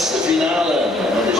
laatste finale, dat is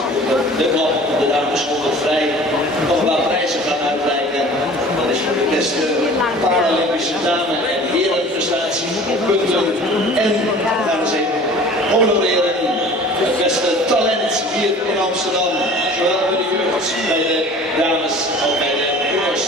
de klap de dames het vrij, nog paar prijzen gaan uitreiken. Dat is voor de beste Paralympische dame en herenprestatie, punten en, dames en heren, honoreren het beste talent hier in Amsterdam. Zowel bij de jeugd, bij de dames als bij de jongens.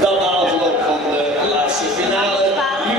Dan na afloop van de laatste finale. Nu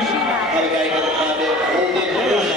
gaan we kijken naar de Golden Brug.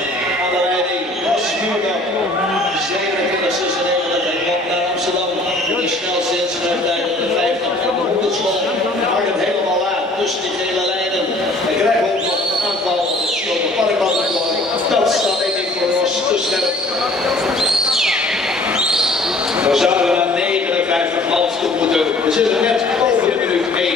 Aan de leiding Bas Muurkamp. 2796 en komt naar Amsterdam. De op de 50 en de 100 school. Maakt het helemaal aan tussen die gele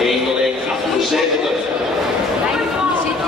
1.0178.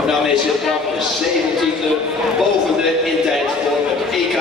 Daarmee zit Bram 17e boven de intijd voor het EK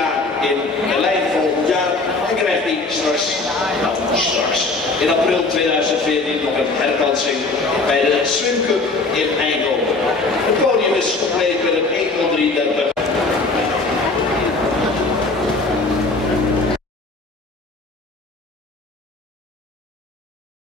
in Berlijn volgend jaar. En krijgt hij straks, nou straks, in april 2014 nog een herkansing bij de Swim.